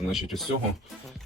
Значить, ось цього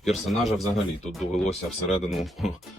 персонажа взагалі тут довелося всередину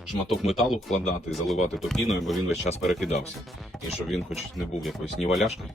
шматок металу вкладати, заливати топіною, бо він весь час перекидався. І щоб він хоч не був якоюсь ні валяшкою,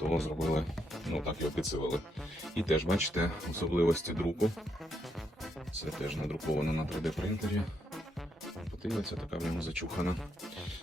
того зробили, ну так його підсилили. І теж бачите особливості друку. Це теж надруковано на 3D принтері. Потилиця така в ньому зачухана.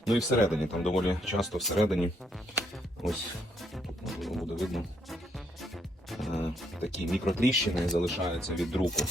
Ну і всередині, там доволі часто всередині, ось тут можливо буде видно, такі мікротріщини залишаються від друку.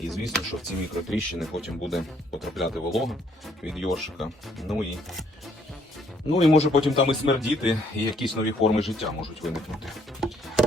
І звісно, що в ці мікротріщини потім буде потрапляти волога від йоршика. Ну і, ну і може потім там і смердіти, і якісь нові форми життя можуть виникнути.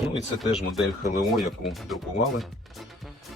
Ну і це теж модель ХЛО, яку друкували.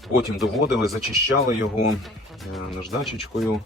Потім доводили, зачищали його е, наждачечкою,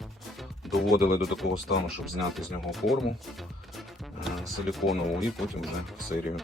доводили до такого стану, щоб зняти з нього форму е, силіконову, і потім вже серію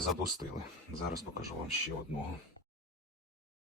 запустили. Зараз покажу вам ще одного.